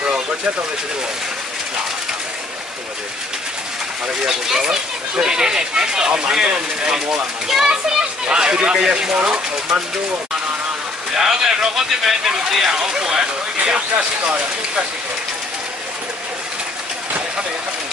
Bro, coche dove ce vuoi? No, come te. Ahora que ya comprabas. Os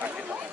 Gracias.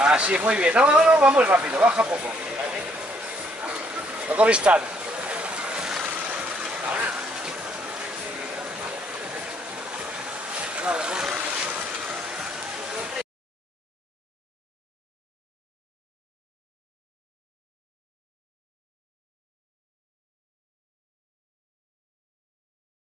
Así, muy bien. No, no, no, vamos rápido, baja poco. Instante. Nada,